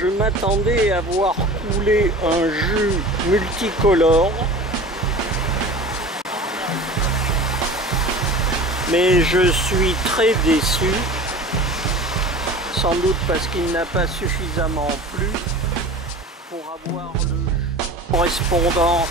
Je m'attendais à voir couler un jus multicolore. Mais je suis très déçu. Sans doute parce qu'il n'a pas suffisamment plu pour avoir le jus correspondant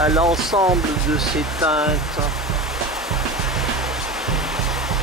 à l'ensemble de ces teintes.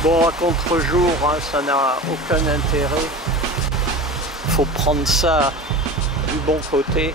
Bon, à contre-jour, hein, ça n'a aucun intérêt. Faut prendre ça du bon côté.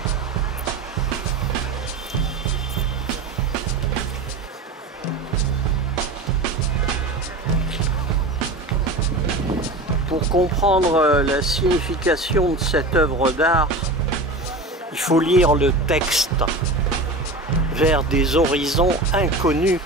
Pour comprendre euh, la signification de cette œuvre d'art, il faut lire le texte vers des horizons inconnus.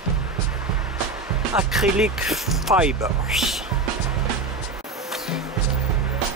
Acrylic.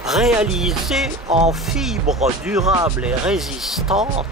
Réalisé en fibres durables et résistantes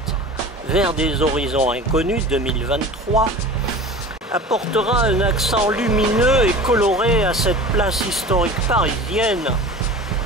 vers des horizons inconnus 2023 apportera un accent lumineux et coloré à cette place historique parisienne,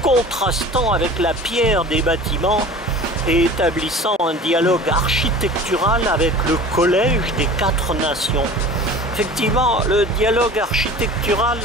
contrastant avec la pierre des bâtiments et établissant un dialogue architectural avec le Collège des Quatre Nations. Effectivement, le dialogue architectural,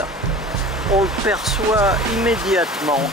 on le perçoit immédiatement.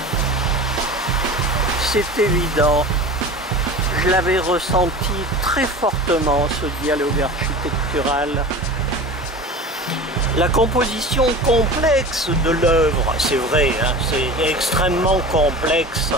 C'est évident. Je l'avais ressenti très fortement, ce dialogue architectural. La composition complexe de l'œuvre, c'est vrai, hein, c'est extrêmement complexe,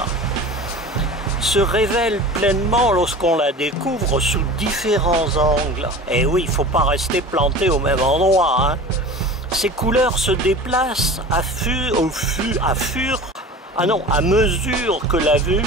se révèle pleinement lorsqu'on la découvre sous différents angles. Et oui, il ne faut pas rester planté au même endroit. Hein. Ces couleurs se déplacent à fur, au à fur, ah à mesure que la vue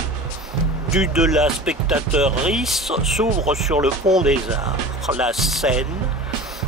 du de la spectatrice s'ouvre sur le pont des Arts, la Seine,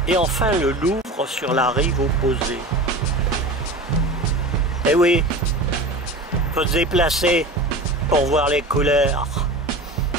et enfin le Louvre sur la rive opposée. Eh oui, faut se déplacer pour voir les couleurs.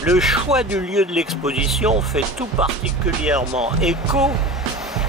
Le choix du lieu de l'exposition fait tout particulièrement écho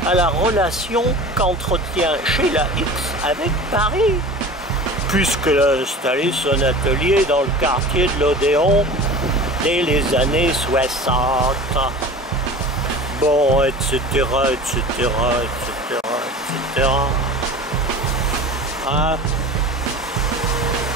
à la relation qu'entretient chez la X avec Paris, puisqu'elle a installé son atelier dans le quartier de l'Odéon dès les années 60. Bon, etc., etc., etc., etc. Ah.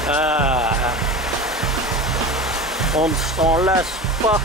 Ah. On ne s'en lasse pas.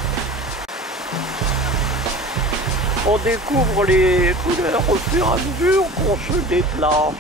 On découvre les couleurs au fur et à mesure qu'on se déplace.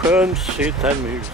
Comme c'est amusant.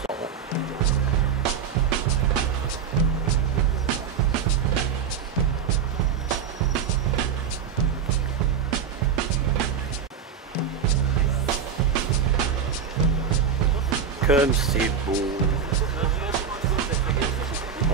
Comme c'est beau.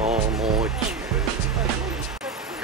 Oh mon Dieu.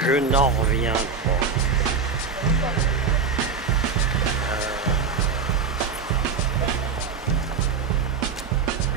Je n'en reviens pas.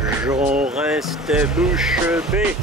Euh, J'en reste bouche bée.